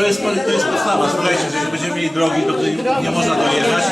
To jest, to jest podstawa. Słuchajcie, że będziemy mieli drogi, do której nie można dojechać.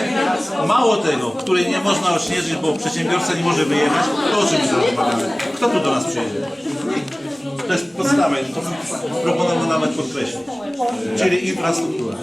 Mało tego, której nie można ośnieżyć, bo przedsiębiorca nie może wyjechać, to o czym my rozmawiamy? Kto tu do nas przyjedzie? To jest podstawa i to proponował nawet podkreślić. Czyli infrastruktura.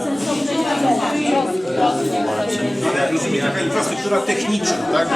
Jak rozumiem, taka infrastruktura techniczna, tak?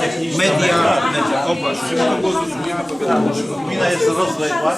Techniczne, Media, obaw, żeby to było zrozumiałe, to wiadomo, że Gmina jest rozległa,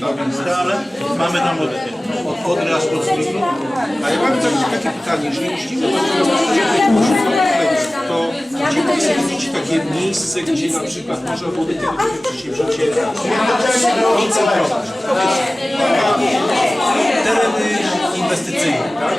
Babińska, ale mamy tam od, od Odry aż pod Zbitru. A ja mam takie, takie pytanie, jeżeli myślimy o to gdzie powinno być takie miejsce, gdzie na przykład można byłoby tego typu przedsięwzięcie robić? Tereny inwestycyjne, tak?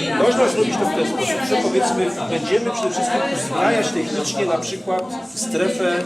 I można zrobić to w ten sposób, że powiedzmy będziemy przede wszystkim uzbrajać technicznie na przykład strefę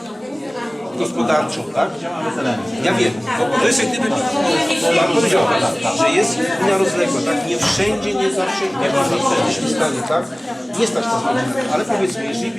gospodarczą, tak? Ja wiem, bo to jest jak gdyby, powiedział, że jest gmina rozległa, tak? Nie wszędzie, nie zawsze, nie ma w stanie, tak? Nie stać na to, ale powiedzmy, jeżeli byśmy